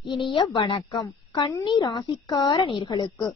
இனிய வணக்கம். கன்னி ராசிக்கார நேர்களுக்கு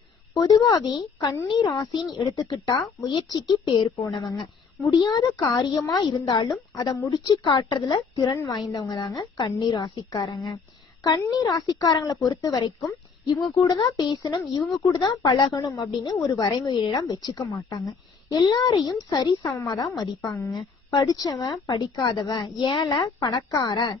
பொதுவாவே கன்னி ராசின்னு எடுத்துக்கிட்டா முயற்சிக்கு பேர் போனவங்க. முடியாத காரியமா இருந்தாலும் அதை முடிச்சு காட்டுறதுல திறன் வாய்ந்தவங்க தாங்க கன்னி ராசிக்காரங்க கன்னி ராசிக்காரங்களை பொறுத்த வரைக்கும் இவங்க கூட தான் பேசணும் இவங்க கூட தான் பழகணும் அப்படின்னு ஒரு வரைமுறையெல்லாம் வச்சுக்க மாட்டாங்க. எல்லாரையும் சரி சமமா தான் மதிப்பாங்க படிச்சவன் படிக்காதவன் ஏழை பணக்காரன்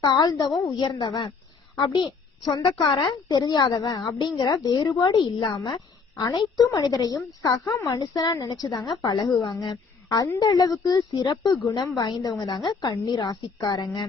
தாழ்ந்தவன் உயர்ந்தவன். அப்படி சொந்தக்காரன் தெரியாதவன் அப்படிங்கிற வேறுபாடு இல்லாம அனைத்து மனிதரையும் சக மனுஷனா நினைச்சுதாங்க பழகுவாங்க. அந்த அளவுக்கு சிறப்பு குணம் வாய்ந்தவங்க தாங்க கண்ணி ராசிக்காரங்க.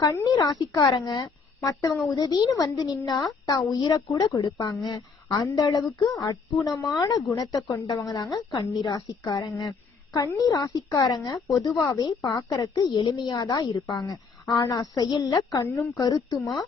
கண்ணி ராசிக்காரங்க மத்தவங்க உதவின்னு வந்து நின்னா தான் உயிரை கூட கொடுப்பாங்க. அந்த அளவுக்கு அற்புதமான குணத்தை கொண்டவங்க தாங்க கண்ணி ராசிக்காரங்க. கண்ணி ராசிக்காரங்க பொதுவாவே பாக்கறதுக்கு எளிமையாதான் இருப்பாங்க. ஆனா செயல்ல கண்ணும் கருத்துமா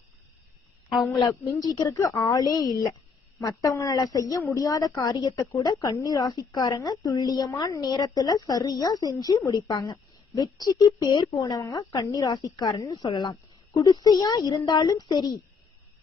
அவங்கள மிஞ்சிக்கிறதுக்கு ஆளே இல்லை. மத்தவங்களால செய்ய முடியாத காரியத்தை கூட கன்னி ராசிக்காரங்க துல்லியமான நேரத்துல சரியா செஞ்சு முடிப்பாங்க. வெற்றிக்கு பேர் போனவங்க கன்னி ராசிக்காரன்னு சொல்லலாம். குடிசையா இருந்தாலும் சரி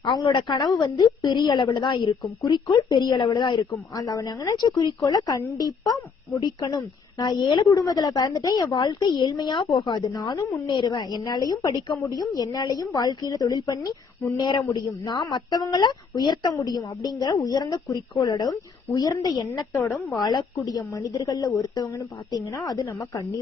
அவங்களோட கனவு வந்து பெரிய அளவுல தான் இருக்கும். குறிக்கோள் பெரிய அளவுல தான் இருக்கும். அந்த அவங்க நினைச்ச குறிக்கோளை கண்டிப்பா முடிக்கணும். நான் ஏழை குடும்பத்துல பிறந்துட்டேன் என் வாழ்க்கை ஏழ்மையா போகாது. நானும் முன்னேறுவேன். என்னாலையும் படிக்க முடியும் என்னாலையும் வாழ்க்கையில தொழில் பண்ணி முன்னேற முடியும். நான் மத்தவங்களை உயர்த்த முடியும் அப்படிங்கிற உயர்ந்த குறிக்கோளோடும் உயர்ந்த எண்ணத்தோடும் வாழக்கூடிய மனிதர்கள்ல ஒருத்தவங்கன்னு பாத்தீங்கன்னா அது நம்ம கண்ணி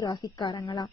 ராசிக்காரங்களாம்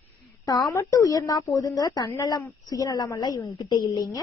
தான் மட்டும் உயர்ந்தா போதுங்கிற தன்னலம் சுயநலம் எல்லாம் இவங்க கிட்ட இல்லைங்க.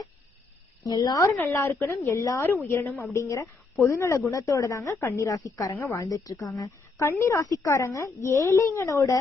எல்லாரும் நல்லா இருக்கணும் எல்லாரும் உயரணும் அப்படிங்கிற பொதுநல குணத்தோட தாங்க கன்னிராசிக்காரங்க வாழ்ந்துட்டு இருக்காங்க. கன்னி ராசிக்காரங்க ஏழைங்களோட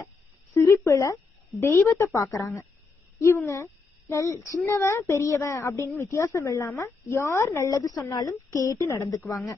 சிரிப்புல தெய்வத்தை பாக்குறாங்க. இவங்க நல் சின்னவன் பெரியவன் அப்படின்னு வித்தியாசம் இல்லாம யார் நல்லது சொன்னாலும் கேட்டு நடந்துக்குவாங்க.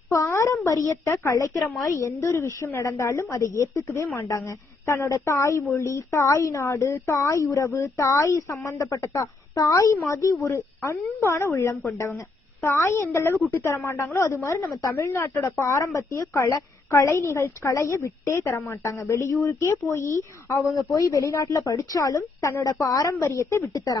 பாரம்பரியத்தை கலைக்கிற மாதிரி எந்த ஒரு விஷயம் நடந்தாலும் அதை ஏத்துக்கவே மாட்டாங்க. தன்னோட தாய்மொழி தாய் நாடு தாய் உறவு தாய் சம்பந்தப்பட்ட தா தாய் மாதிரி ஒரு அன்பான உள்ளம் கொண்டவங்க. தாய் எந்த அளவு குட்டி தர மாட்டாங்களோ அது மாதிரி நம்ம தமிழ்நாட்டோட பாரம்பரிய கலை கலை நிகழ்ச்சி கலையை விட்டே தரமாட்டாங்க. வெளியூருக்கே போய் அவங்க போய் வெளிநாட்டுல படிச்சாலும் தன்னோட பாரம்பரியத்தை விட்டு தர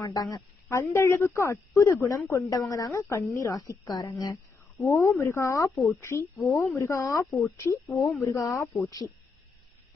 மாட்டாங்க அந்த அளவுக்கு அற்புத குணம் கொண்டவங்க தாங்க கன்னி ராசிக்காரங்க. ஓ முருகா போற்றி ஓ முருகா போற்றி ஓ முருகா போற்றி.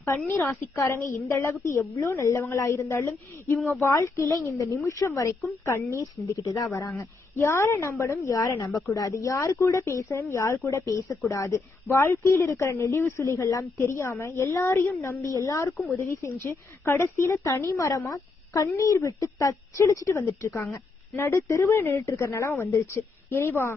கன்னி ராசிக்காரங்க இந்த அளவுக்கு எவ்வளவு நல்லவங்களா இருந்தாலும் இவங்க வாழ்க்கையில இந்த நிமிஷம் வரைக்கும் கண்ணீர் சிந்திக்கிட்டு தான் வராங்க. யார நம்பணும் யார நம்ப கூடாது யாரு கூட பேசணும் யார் கூட பேசக்கூடாது. வாழ்க்கையில் இருக்கிற நெளிவு சுழிகள்லாம் தெரியாம எல்லாரையும் நம்பி எல்லாருக்கும் உதவி செஞ்சு கடைசியில தனி மரமா கண்ணீர் விட்டு தச்சளிச்சுட்டு வந்துட்டு இருக்காங்க நடு தெருவில் நின்றுட்டு இருக்கிற நிலம வந்துருச்சு. இறைவா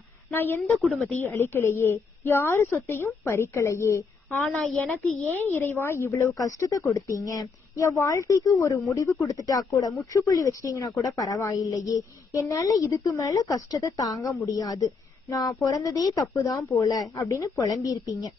நான் எந்த குடும்பத்தையும் அழிக்கலையே. யாரு சொத்தையும் பறிக்கலையே. ஆனா எனக்கு ஏன் இறைவா இவ்வளவு கஷ்டத்தை கொடுத்தீங்க? என் வாழ்க்கைக்கு ஒரு முடிவு கொடுத்துட்டா கூட முற்றுப்புள்ளி வச்சிட்டீங்கன்னா கூட பரவாயில்லையே. என்னால இதுக்கு மேல கஷ்டத்தை தாங்க முடியாது. நான் பிறந்ததே தப்புதான் போல அப்படின்னு புலம்பியிருப்பீங்க.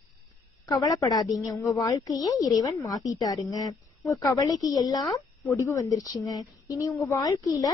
கவலைப்படாதீங்க. உங்க வாழ்க்கைய இறைவன் மாத்திட்டாருங்க. உங்க கவலைக்கு எல்லாம் முடிவு வந்துருச்சுங்க. இனி உங்க வாழ்க்கையில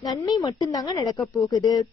நன்மை மட்டும்தாங்க நடக்க போகுது.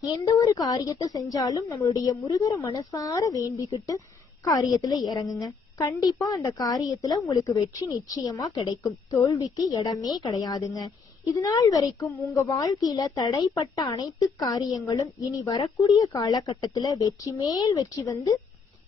எந்த ஒரு காரியத்தை செஞ்சாலும் நம்மளுடைய முருகரை மனசார வேண்டிக்கிட்டு காரியத்துல இறங்குங்க. கண்டிப்பா அந்த காரியத்துல உங்களுக்கு வெற்றி நிச்சயமா கிடைக்கும். தோல்விக்கு இடமே கிடையாதுங்க. இது நாள் வரைக்கும் உங்க வாழ்க்கையில தடைப்பட்ட அனைத்து காரியங்களும் இனி வரக்கூடிய காலகட்டத்துல வெற்றி மேல் வெற்றி வந்து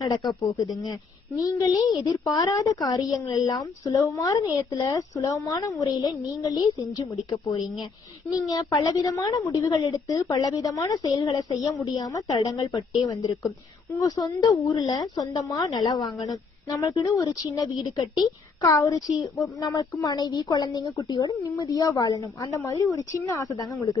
நடக்க போகுதுங்க. நீங்களே எதிர்பாராத காரியங்கள் எல்லாம் சுலபமான நேரத்துல சுலபமான முறையில நீங்களே செஞ்சு முடிக்க போறீங்க. நீங்க பலவிதமான முடிவுகள் எடுத்து பலவிதமான செயல்களை செய்ய முடியாம தடங்கள் பட்டே வந்திருக்கும். உங்க சொந்த ஊர்ல சொந்தமா நிலம் வாங்கணும். நம்மளுக்குன்னு ஒரு சின்ன வீடு கட்டி கா ஒரு சி நமக்கு மனைவி குழந்தைங்க குட்டியோட நிம்மதியா வாழணும். அந்த மாதிரி ஒரு சின்ன ஆசை தாங்க உங்களுக்கு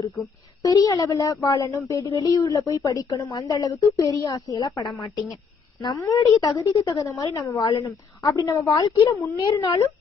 இருக்கும். பெரிய அளவுல வாழணும் வெளியூர்ல போய் படிக்கணும் அந்த அளவுக்கு பெரிய ஆசையெல்லாம் பட மாட்டீங்க. நம்மளுடைய தகுதிக்கு தகுந்த மாதிரி நம்ம வாழணும். அப்படி நம்ம வாழ்க்கையில முன்னேறினாலும்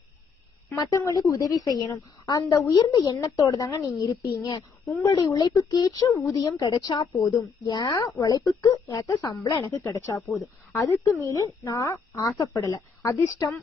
மத்தவங்களுக்கு உதவி செய்யணும். அந்த உயர்ந்த எண்ணத்தோட தாங்க நீங்க இருப்பீங்க. உங்களுடைய உழைப்புக்கேற்ற ஊதியம் கிடைச்சா போதும். ஏன் உழைப்புக்கு ஏத்த சம்பளம் எனக்கு கிடைச்சா போதும். அதுக்கு மேல நான் ஆசைப்படல. அதிர்ஷ்டம்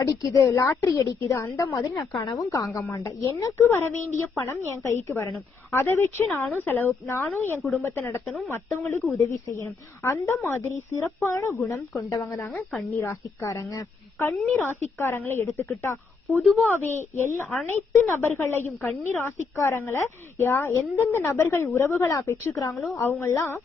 அடிக்குது லாட்ரி அடிக்குது அந்த மாதிரி நான் கனவும் காங்க மாட்டேன். எனக்கு வர வேண்டிய பணம் என் கைக்கு வரணும். அதை வச்சு நானும் செலவு நானும் என் குடும்பத்தை நடத்தணும் மத்தவங்களுக்கு உதவி செய்யணும். அந்த மாதிரி சிறப்பான குணம் கொண்டவங்க தாங்க கன்னி ராசிக்காரங்க கன்னி ராசிக்காரங்களை எடுத்துக்கிட்டா பொதுவாவே எல் அனைத்து நபர்களையும் கன்னி ராசிக்காரங்களை யா எந்தெந்த நபர்கள் உறவுகளா பெற்றுக்கிறாங்களோ அவங்க எல்லாம்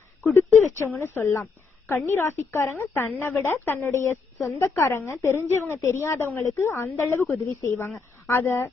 குடுத்து வச்சவங்கன்னு சொல்லலாம். கன்னி ராசிக்காரங்க தன்னை விட தன்னுடைய சொந்தக்காரங்க தெரிஞ்சவங்க தெரியாதவங்களுக்கு அந்த அளவுக்கு உதவி செய்வாங்க. அத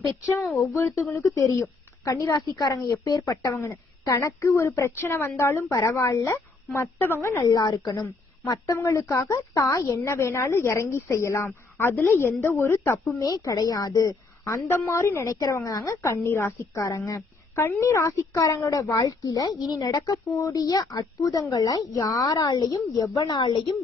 பெற்றவங்க ஒவ்வொருத்தவங்களுக்கும் தெரியும். கன்னிராசிக்காரங்க எப்பேற்பட்டவங்கன்னு. தனக்கு ஒரு பிரச்சனை வந்தாலும் பரவாயில்ல மத்தவங்க நல்லா இருக்கணும். மத்தவங்களுக்காக தா என்ன வேணாலும் இறங்கி செய்யலாம். அதுல எந்த ஒரு தப்புமே கிடையாது. அந்த மாதிரி நினைக்கிறவங்க தாங்க கன்னி ராசிக்காரங்க கன்னி ராசிக்காரங்களோட வாழ்க்கையில இனி நடக்கக்கூடிய அற்புதங்களை யாராலையும் எவனாலையும்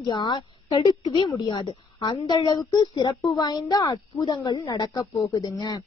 யார் தடுக்கவே முடியாது. அந்த அளவுக்கு சிறப்பு வாய்ந்த அற்புதங்கள் நடக்க போகுதுங்க.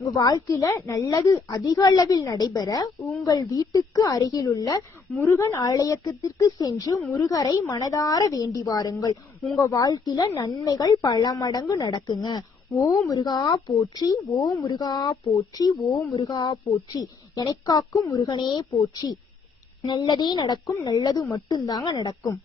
உங்க வாழ்க்கையில நல்லது அதிக அளவில் நடைபெற உங்கள் வீட்டுக்கு அருகில் உள்ள முருகன் ஆலயத்திற்கு சென்று முருகரை மனதார வேண்டி வாருங்கள். உங்க வாழ்க்கையில நன்மைகள் பல மடங்கு நடக்குங்க. ஓ முருகா போற்றி ஓ முருகா போற்றி ஓ முருகா போற்றி. எனக்காக்கும் முருகனே போற்றி. நல்லதே நடக்கும் நல்லது மட்டும்தாங்க நடக்கும்.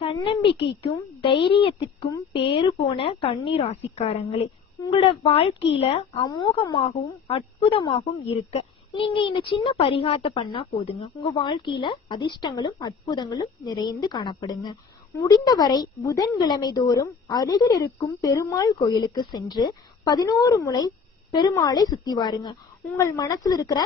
தன்னம்பிக்கைக்கும் தைரியத்திற்கும் பேரு போன கண்ணீர் ராசிக்காரங்களே உங்களோட வாழ்க்கையில அமோகமாகவும் அற்புதமாகவும் இருக்க. நீங்க இந்த சின்ன பரிகாரத்தை பண்ணா போதுங்க. உங்க வாழ்க்கையில அதிர்ஷ்டங்களும் அற்புதங்களும் நிறைந்து காணப்படுங்க. முடிந்தவரை புதன்கிழமை தோறும் அருகில் இருக்கும் பெருமாள் கோயிலுக்கு சென்று பதினோரு முறை பெருமாளை சுத்தி வாருங்க. உங்கள் மனசுல இருக்கிற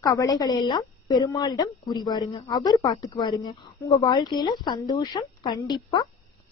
கவலைகளை எல்லாம் பெருமாளிடம் கூறிவாருங்க அவர் பாத்துக்குவாருங்க உங்க வாழ்க்கையில சந்தோஷம் கண்டிப்பா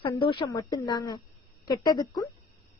சந்தோஷம் மட்டும்தாங்க. கெட்டதுக்கும்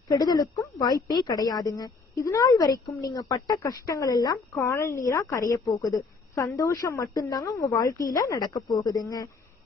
கெடுதலுக்கும் வாய்ப்பே கிடையாதுங்க. இதுநாள் வரைக்கும் நீங்க பட்ட கஷ்டங்கள் எல்லாம் காணல் நீரா கரைய போகுது. சந்தோஷம் மட்டும்தாங்க உங்க வாழ்க்கையில நடக்க போகுதுங்க.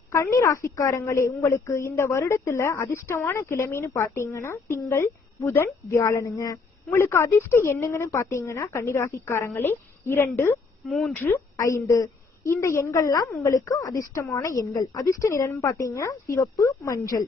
கன்னி ராசிக்காரங்களே உங்களுக்கு இந்த வருடத்துல அதிர்ஷ்டமான கிழமைன்னு பாத்தீங்கன்னா திங்கள் புதன் வியாழனுங்க. உங்களுக்கு அதிர்ஷ்ட எண்ணுங்கன்னு பாத்தீங்கன்னா கன்னிராசிக்காரங்களே இரண்டு மூன்று ஐந்து. இந்த எண்கள்லாம் உங்களுக்கு அதிர்ஷ்டமான எண்கள். அதிர்ஷ்ட நிறம் பாத்தீங்கன்னா சிவப்பு மஞ்சள்.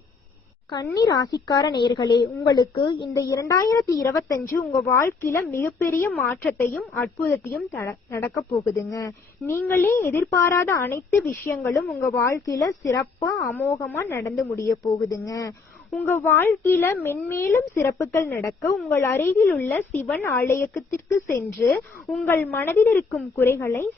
கன்னி ராசிக்கார நேர்களே உங்களுக்கு இந்த இரண்டாயிரத்தி இருபத்தஞ்சு உங்க வாழ்க்கையில மிகப்பெரிய மாற்றத்தையும் அற்புதத்தையும் தட- நடக்க போகுதுங்க. நீங்களே எதிர்பாராத அனைத்து விஷயங்களும் உங்க வாழ்க்கையில சிறப்பா அமோகமா நடந்து முடிய போகுதுங்க. உங்க வாழ்க்கையில மென்மேலும் சிறப்புகள் நடக்க உங்கள் அருகில் உள்ள சிவன் ஆலயத்திற்கு சென்று உங்கள் மனதில் இருக்கும் குறைகளை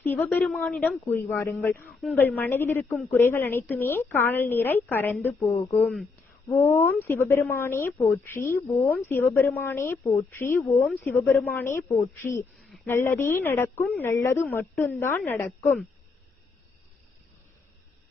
சிவபெருமானிடம் கூறிவாருங்கள் உங்கள் மனதில் இருக்கும் குறைகள் அனைத்துமே காணல் நீரை கறந்து போகும். ஓம் சிவபெருமானே போற்றி ஓம் சிவபெருமானே போற்றி ஓம் சிவபெருமானே போற்றி. நல்லதே நடக்கும் நல்லது மட்டும்தான் நடக்கும்.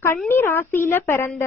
கன்னி ராசியில பிறந்த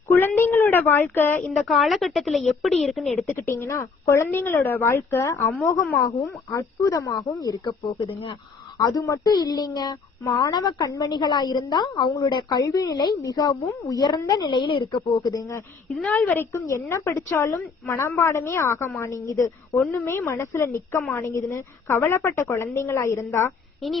குழந்தைங்களோட வாழ்க்கை இந்த காலகட்டத்துல எப்படி இருக்குன்னு எடுத்துக்கிட்டீங்கன்னா குழந்தைங்களோட வாழ்க்கை அமோகமாகவும் அற்புதமாகவும் இருக்க போகுதுங்க. அது மட்டும் இல்லைங்க மாணவ கண்மணிகளா இருந்தா அவங்களோட கல்வி நிலை மிகவும் உயர்ந்த நிலையில இருக்க போகுதுங்க. இதுநாள் வரைக்கும் என்ன படிச்சாலும் மனம்பாடமே ஆக மாட்டேங்குது ஒண்ணுமே மனசுல நிக்க மாட்டேங்குதுன்னு கவலைப்பட்ட குழந்தைங்களா இருந்தா இனி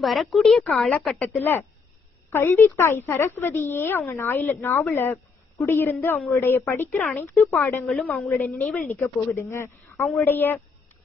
வரக்கூடிய காலகட்டத்துல கல்வித்தாய் சரஸ்வதியே அவங்க நாயில நாவல குடியிருந்து அவங்களுடைய படிக்கிற அனைத்து பாடங்களும் அவங்களுடைய நினைவில் நிக்க போகுதுங்க. அவங்களுடைய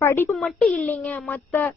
படிப்பு மட்டும் இல்லைங்க மத்த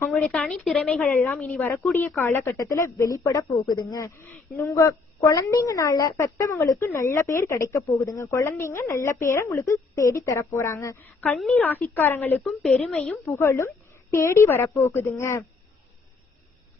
அவங்களுடைய தனி திறமைகள் எல்லாம் இனி வரக்கூடிய காலகட்டத்துல வெளிப்பட போகுதுங்க. உங்க குழந்தைங்கனால பெத்தவங்களுக்கு நல்ல பேர் கிடைக்க போகுதுங்க. குழந்தைங்க நல்ல பேரை உங்களுக்கு தேடி தர போறாங்க. கன்னி ராசிக்காரங்களுக்கும் பெருமையும் புகழும் தேடி வரப்போகுதுங்க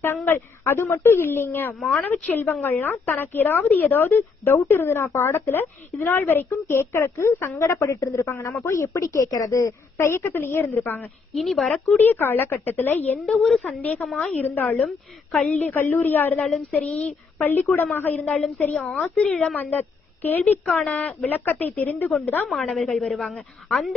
தங்கள் அது மட்டும் இல்லைங்க. மாணவ செல்வங்கள்லாம் தனக்கு ஏதாவது ஏதாவது டவுட் இருந்ததுனா பாடத்துல இது நாள் வரைக்கும் கேட்கறதுக்கு சங்கடப்பட்டுட்டு இருந்திருப்பாங்க. நம்ம போய் எப்படி கேட்கறது? தயக்கத்திலேயே இருந்திருப்பாங்க. இனி வரக்கூடிய காலகட்டத்துல எந்த ஒரு சந்தேகமா இருந்தாலும் கல்லு கல்லூரியா இருந்தாலும் சரி பள்ளிக்கூடமாக இருந்தாலும் சரி ஆசிரியரிடம் அந்த கேள்விக்கான விளக்கத்தை தெரிந்து கொண்டுதான் மாணவர்கள் வருவாங்க. அந்த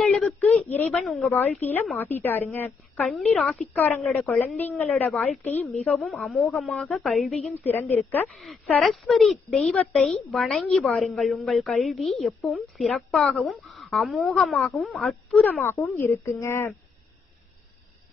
அளவுக்கு இறைவன் உங்க வாழ்க்கையில மாத்திட்டாருங்க. கண்ணி ராசிக்காரங்களோட குழந்தைங்களோட வாழ்க்கை மிகவும் அமோகமாக கல்வியும் சிறந்திருக்க சரஸ்வதி தெய்வத்தை வணங்கி வாருங்கள். உங்கள் கல்வி எப்பவும் சிறப்பாகவும் அமோகமாகவும் அற்புதமாகவும் இருக்குங்க.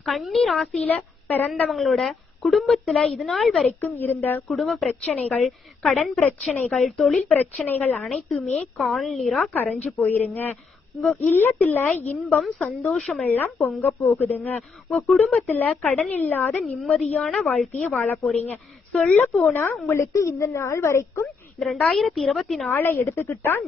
கன்னி ராசியில பிறந்தவங்களோட குடும்பத்துல இதுநாள் வரைக்கும் இருந்த குடும்ப பிரச்சனைகள் கடன் பிரச்சனைகள் தொழில் பிரச்சனைகள் அனைத்துமே கால் கரைஞ்சு போயிருங்க. உங்க இல்லத்துல இன்பம் சந்தோஷம் எல்லாம் பொங்க போகுதுங்க. உங்க குடும்பத்துல கடன் இல்லாத நிம்மதியான வாழ்க்கையை வாழ போறீங்க. சொல்ல போனா உங்களுக்கு இந்த நாள் வரைக்கும் இந்த ரெண்டாயிரத்தி இருபத்தி நாலை எடுத்துக்கிட்டா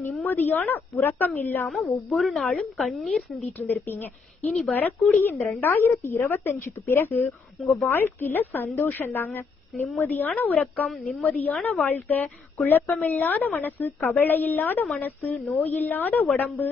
நிம்மதியான உறக்கம் இல்லாம ஒவ்வொரு நாளும் கண்ணீர் சிந்திட்டு இருந்திருப்பீங்க. இனி வரக்கூடிய இந்த ரெண்டாயிரத்தி இருபத்தஞ்சுக்கு பிறகு உங்க வாழ்க்கையில சந்தோஷம் தாங்க நிம்மதியான உறக்கம் நிம்மதியான வாழ்க்கை குழப்பமில்லாத மனசு கவலையில்லாத மனசு நோயில்லாத உடம்பு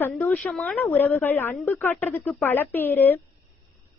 சந்தோஷமான உறவுகள் அன்பு காட்டுறதுக்கு பல பேரு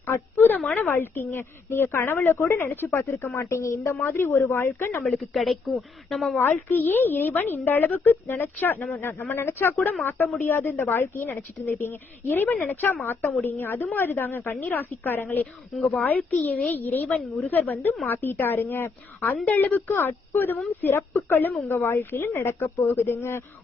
அற்புதமான வாழ்க்கைங்க. நீங்க கனவுல கூட நினைச்சு பார்த்திருக்க மாட்டீங்க. இந்த மாதிரி ஒரு வாழ்க்கை நம்மளுக்கு கிடைக்கும். நம்ம வாழ்க்கையே இறைவன் இந்த அளவுக்கு நினைச்சா நம்ம ந- நம்ம நினைச்சா கூட மாத்த முடியாது இந்த வாழ்க்கையை நினைச்சிட்டு இருந்திருப்பீங்க. இறைவன் நினைச்சா மாத்த முடியுங்க. அது மாதிரிதாங்க கன்னிராசிக்காரங்களே. உங்க வாழ்க்கையவே இறைவன் முருகர் வந்து மாத்திட்டாருங்க. அந்த அளவுக்கு அற்புதமும் சிறப்புகளும் உங்க வாழ்க்கையில நடக்க போகுதுங்க.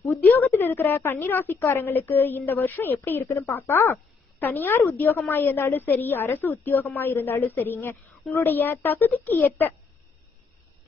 உத்தியோகத்தில் இருக்கிற கன்னிராசிக்காரங்களுக்கு இந்த வருஷம் எப்படி இருக்குன்னு பார்த்தா தனியார் உத்தியோகமா இருந்தாலும் சரி அரசு உத்தியோகமா இருந்தாலும் சரிங்க. உங்களுடைய தகுதிக்கு ஏத்த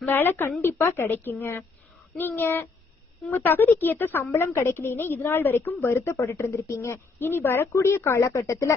வேலை கண்டிப்பா கிடைக்குங்க. நீங்க உங்க தகுதிக்கு ஏத்த சம்பளம் கிடைக்கலன்னு இது நாள் வரைக்கும் வருத்தப்பட்டுட்டு இருந்திருப்பீங்க. இனி வரக்கூடிய காலகட்டத்துல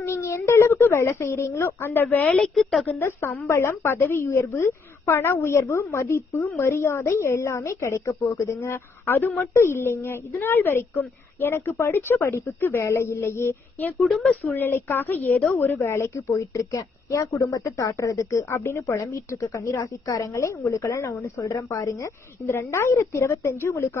நீங்க எந்த அளவுக்கு வேலை செய்யறீங்களோ அந்த வேலைக்கு தகுந்த சம்பளம் பதவி உயர்வு பண உயர்வு மதிப்பு மரியாதை எல்லாமே கிடைக்க போகுதுங்க. அது மட்டும் இல்லைங்க. இது நாள் வரைக்கும் எனக்கு படிச்ச படிப்புக்கு வேலை இல்லையே. என் குடும்ப சூழ்நிலைக்காக ஏதோ ஒரு வேலைக்கு போயிட்டு இருக்கேன் என் குடும்பத்தை தாட்டுறதுக்கு அப்படின்னு புலம்பிட்டு இருக்க கன்னிராசிக்காரங்களே உங்களுக்கெல்லாம் நான் ஒண்ணு சொல்றேன் பாருங்க. இந்த ரெண்டாயிரத்தி இருபத்தஞ்சு உங்களுக்கு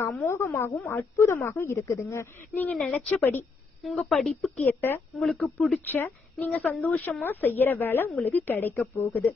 அமோகமாகவும் அற்புதமாகவும் இருக்குதுங்க. நீங்க நினைச்சபடி உங்க படிப்புக்கு ஏத்த உங்களுக்கு பிடிச்ச நீங்க சந்தோஷமா செய்யற வேலை உங்களுக்கு கிடைக்க போகுது.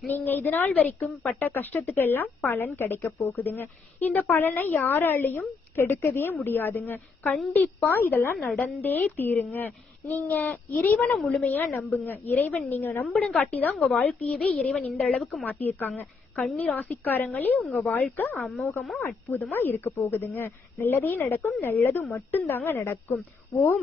நீங்க இது நாள் வரைக்கும் பட்ட கஷ்டத்துக்கு எல்லாம் பலன் கிடைக்க போகுதுங்க. இந்த பலனை யாராலையும் கெடுக்கவே முடியாதுங்க. கண்டிப்பா இதெல்லாம் நடந்தே தீருங்க. நீங்க இறைவனை முழுமையா நம்புங்க. இறைவன் நீங்க நம்பணும் காட்டி தான் உங்க வாழ்க்கையவே இறைவன் இந்த அளவுக்கு மாத்திருக்காங்க கன்னி ராசிக்காரங்களே உங்க வாழ்க்கை அமோகமா அற்புதமா இருக்க போகுதுங்க. நல்லதே நடக்கும் நல்லது மட்டும்தாங்க நடக்கும். ஓ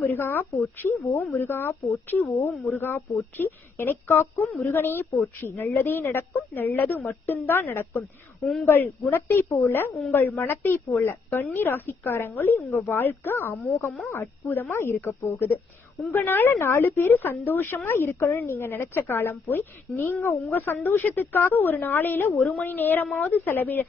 முருகா போற்றி ஓ முருகா போற்றி ஓ முருகா போற்றி எனக்காக்கும் முருகனே போற்றி. நல்லதே நடக்கும் நல்லது மட்டும்தான் நடக்கும். உங்கள் குணத்தை போல உங்கள் மனத்தை போல கன்னி ராசிக்காரங்களே உங்க வாழ்க்கை அமோகமா அற்புதமா இருக்க போகுது. உங்களால நாலு பேர் சந்தோஷமா இருக்கணும்னு நீங்க நினைச்ச காலம் போய் நீங்க உங்க சந்தோஷத்துக்காக ஒரு நாளையில ஒரு மணி நேரமாவது செலவிட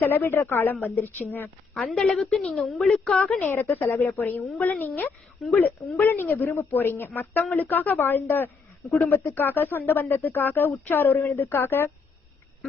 செலவிடுற காலம் வந்துருச்சுங்க. அந்த அளவுக்கு நீங்க உங்களுக்காக நேரத்தை செலவிட போறீங்க. உங்களை நீங்க உங்களை உங்களை நீங்க விரும்ப போறீங்க. மத்தவங்களுக்காக வாழ்ந்த குடும்பத்துக்காக சொந்த பந்தத்துக்காக உற்றார் உறவினருக்காக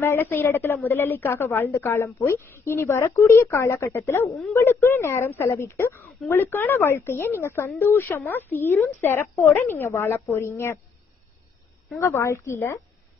வேலை செய்யற இடத்துல முதலாளிக்காக வாழ்ந்த காலம் போய் இனி வரக்கூடிய காலகட்டத்துல உங்களுக்கு நேரம் செலவிட்டு உங்களுக்கான வாழ்க்கைய நீங்க சந்தோஷமா சீரும் சிறப்போட நீங்க வாழ போறீங்க. உங்க வாழ்க்கையில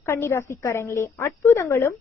கன்னிராசிக்காரங்களே அற்புதங்களும்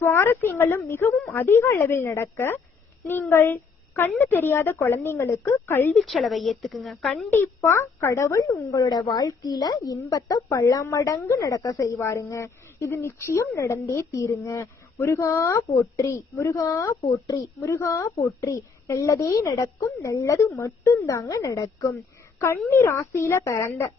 சுவாரஸ்யங்களும் மிகவும் அதிக அளவில் நடக்க நீங்கள் கண்ணு தெரியாத குழந்தைங்களுக்கு கல்வி செலவை ஏத்துக்குங்க. கண்டிப்பா கடவுள் உங்களோட வாழ்க்கையில இன்பத்தை பல மடங்கு நடக்க செய்வாருங்க. இது நிச்சயம் நடந்தே தீருங்க. முருகா போற்றி முருகா போற்றி முருகா போற்றி. நல்லதே நடக்கும் நல்லது மட்டும்தாங்க நடக்கும். கன்னி ராசியில பிறந்த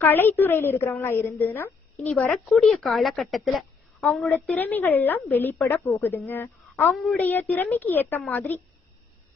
கலைத்துறையில இருக்கிறவங்களா இருந்ததுன்னா இனி வரக்கூடிய காலகட்டத்துல அவங்களோட திறமைகள் எல்லாம் வெளிப்பட போகுதுங்க. அவங்களுடைய திறமைக்கு ஏத்த மாதிரி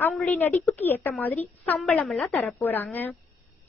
அவங்களுடைய நடிப்புக்கு ஏத்த மாதிரி சம்பளம் எல்லாம் தரப்போறாங்க.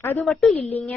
அது மட்டும் இல்லைங்க.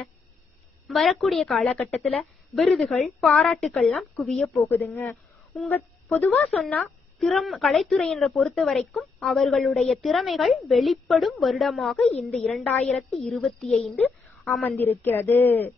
வரக்கூடிய காலகட்டத்துல விருதுகள் பாராட்டுக்கள்லாம் குவிய போகுதுங்க. உங்க பொதுவா சொன்னா திறம் கலைத்துறையினரை பொறுத்த வரைக்கும் அவர்களுடைய திறமைகள் வெளிப்படும் வருடமாக இந்த இரண்டாயிரத்தி இருபத்தி ஐந்து அமர்ந்திருக்கிறது.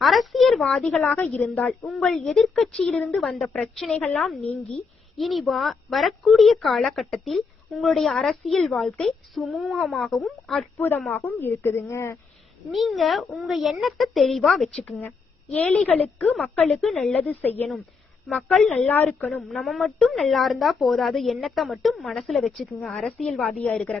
அரசியல்வாதிகளாக இருந்தால் உங்கள் எதிர்க்கட்சியிலிருந்து வந்த பிரச்சனைகள்லாம் நீங்கி இனி வா- வரக்கூடிய காலகட்டத்தில் உங்களுடைய அரசியல் வாழ்க்கை சுமூகமாகவும் அற்புதமாகவும் இருக்குதுங்க. நீங்க உங்க எண்ணத்தை தெளிவா வச்சுக்குங்க. ஏழைகளுக்கு மக்களுக்கு நல்லது செய்யணும். மக்கள் நல்லா இருக்கணும். நம்ம மட்டும் நல்லா இருந்தா போதாது. எண்ணத்தை மட்டும் மனசுல வச்சுக்குங்க. அரசியல்வாதியா இருக்கிற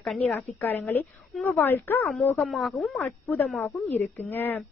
கன்னி ராசிக்காரங்களே உங்க வாழ்க்கை அமோகமாகவும் அற்புதமாகவும் இருக்குங்க.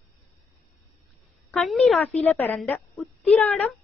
கன்னி ராசியில பிறந்த உத்திராடம்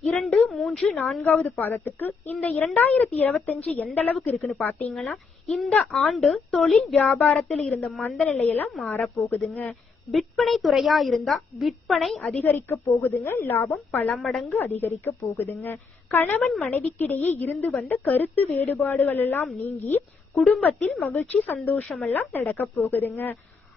இரண்டு மூன்று நான்காவது பாதத்துக்கு இந்த இரண்டாயிரத்தி இருபத்தஞ்சு எந்த அளவுக்கு இருக்குன்னு பாத்தீங்கன்னா இந்த ஆண்டு தொழில் வியாபாரத்தில் இருந்த மந்த நிலையெல்லாம் மாறப்போகுதுங்க. விற்பனை துறையா இருந்தா விற்பனை அதிகரிக்க போகுதுங்க லாபம் பல மடங்கு அதிகரிக்க போகுதுங்க. கணவன் மனைவிக்கிடையே இருந்து வந்த கருத்து வேறுபாடுகள் எல்லாம் நீங்கி குடும்பத்தில் மகிழ்ச்சி சந்தோஷம் எல்லாம் நடக்க போகுதுங்க.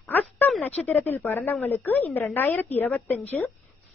அஸ்தம் நட்சத்திரத்தில் பிறந்தவங்களுக்கு இந்த ரெண்டாயிரத்தி இருபத்தஞ்சு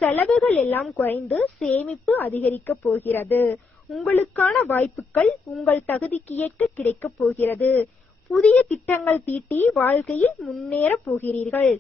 செலவுகள் எல்லாம் குறைந்து சேமிப்பு அதிகரிக்க போகிறது. உங்களுக்கான வாய்ப்புகள் உங்கள் தகுதிக்கு ஏற்க கிடைக்க போகிறது. புதிய திட்டங்கள் தீட்டி வாழ்க்கையில் முன்னேற போகிறீர்கள்.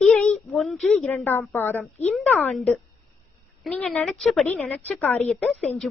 சித்திரை ஒன்று இரண்டாம் பாதம். இந்த ஆண்டு நீங்க நினைச்சபடி நினைச்ச காரியத்தை செஞ்சு